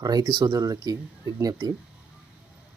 రైతు సోదరులకి విజ్ఞప్తి.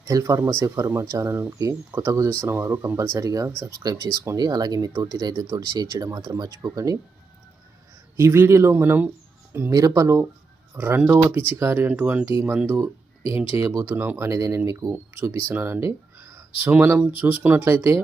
హెల్త్ ఫార్మసీ ఫార్మర్ ఛానల్కి కొత్తగా చూస్తున్న వారు కంపల్సరీగా సబ్స్క్రైబ్ చేసుకోండి. అలాగే మీ తోటి రైతుతో షేర్ చేయడం మాత్రం మర్చిపోకండి. ఈ వీడియోలో మనం మిరపలో రెండవ పిచికారి అటువంటి మందు ఏం చేయబోతున్నాం అనేది నేను మీకు చూపిస్తున్నానండి. సో మనం చూసుకున్నట్లయితే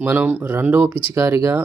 మనం రెండవ పిచికారిగా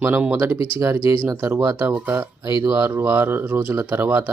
మనం మొదటి పిచికారి చేసిన తర్వాత ఒక ఐదు ఆరు ఆరు రోజుల తర్వాత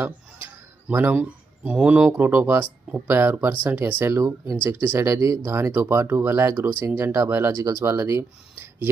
మనం మోనోక్రోటోఫాస్ ముప్పై ఆరు పర్సెంట్ ఎస్ఎల్ ఇన్సెక్టిసైడ్ అది దానితో పాటు వెలాగ్రో సింజంటా బయాలజికల్స్ వాళ్ళది.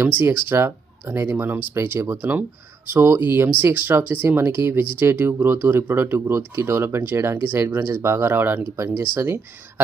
ఎంసీ ఎక్స్ట్రా అనేది మనం స్ప్రే చేయబోతున్నాం. సో ఈ ఎంసీ ఎక్స్ట్రా వచ్చేసి మనకి వెజిటేటివ్ గ్రోత్ రిప్రొడక్టివ్ గ్రోత్కి డెవలప్మెంట్ చేయడానికి సైడ్ బ్రాంచెస్ బాగా రావడానికి పనిచేస్తుంది.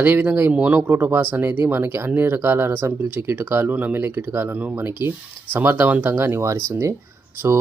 అదేవిధంగా ఈ మోనోక్రోటోపాస్ అనేది మనకి అన్ని రకాల రసం పిలిచే కీటకాలు నమిలే కీటకాలను మనకి సమర్థవంతంగా నివారిస్తుంది. సో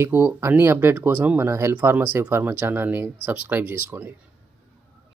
మీకు అన్ని అప్డేట్ కోసం మన హెల్త్ ఫార్మా సేఫ్ ఫార్మా ఛానల్ని సబ్స్క్రైబ్ చేసుకోండి.